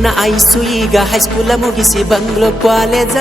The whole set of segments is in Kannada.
ನನ್ನ ಐಸು ಈಗ ಹೈಸ್ಕೂಲ ಮುಗಿಸಿ ಬಂಗ್ಲೋ ಕಾಲೇಜ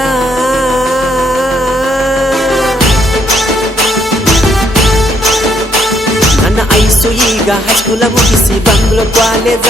ನನ್ನ ಐಸು ಈಗ ಹೈಸ್ಕೂಲ ಮುಗಿಸಿ ಬಂಗ್ಲೋ ಕಾಲೇಜ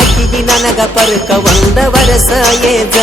ಅಕ್ಕಿಗೆ ನನಗ ಪರ್ಕ ಒಂದ ವರಸ ಏಜ.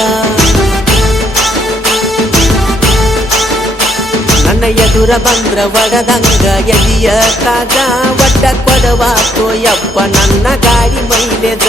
ಎದುರ ಬಂದ್ರ ಒಡದಂಗ ಎದಿಯ ತಾಜ ಒಡ್ಡ ಕೊಡವಾಕೋ ಯಪ್ಪ ನನ್ನ ಗಾಡಿ ಮೈಲೆದ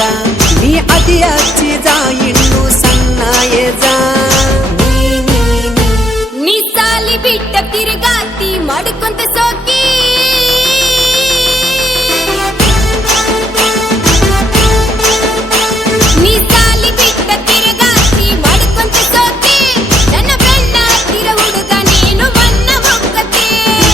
ನೀ ಅತಿ ಹಚ್ಚಿದ ಇನ್ನು ಸಣ್ಣಯೇದ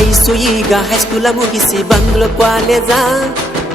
ಐಸು ಈಗ ಹೈಸ್ಕೂಲ ಮುಗಿಸಿ ಬಂಗ್ಲು ಕಾಲೇಜ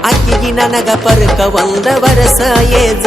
ಅಕ್ಕಿಗಿ ನನಗ ಪರ್ಕ ಒಂದ ವರಸ ಏಜ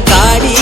காடி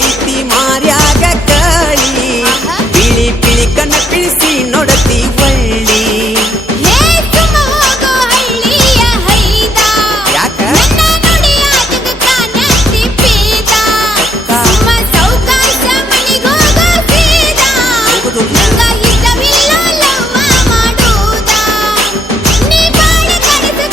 safety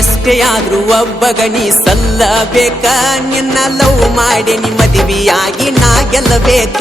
ಎಷ್ಟೇ ಆದ್ರೂ ಒಬ್ಬ ಗಣಿ ಸಲ್ಲಬೇಕ? ನಿನ್ನ ಲವ್ ಮಾಡಿ ಮದುವೆಯಾಗಿ ನಾ ಗೆಲ್ಲಬೇಕ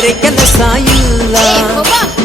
ಬೇರೆ ಕೆಲಸ ಇಲ್ಲ.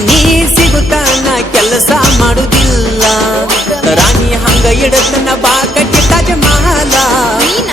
ನೀ ಸಿಗುತ್ತಾನ ಕೆಲಸ ಮಾಡುದಿಲ್ಲ. ರಾಣಿ ಹಂಗ ಇಡತನ ಬಾಕಟ್ಟಿ ತಾಜ ಮಾಲ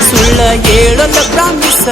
ಸುಳ್ಳ ಹೇಳಲ್ಲ ಪ್ರಾಮಿಸ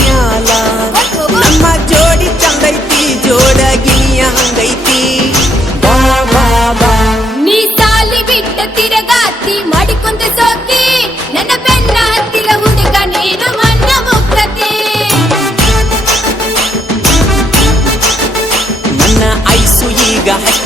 ಮ್ಯಾಲ.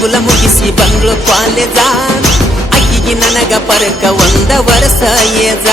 ಹೈಸ್ಕೂಲ ಮುಗಿಸಿ ಬಂಗ್ಲು ಕಾಲೇಜ ಅಕ್ಕಿಗೆ ನನಗ ಪರಕ ಒಂದ ವರ್ಷ ಏಜ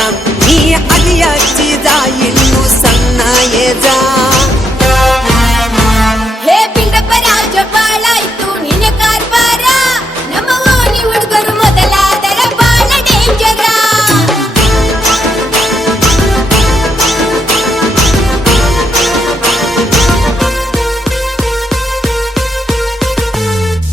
ನೀ ಅದಿಯ ಚೀಜ ಇನ್ನು ಸಣ್ಣ ಏಜ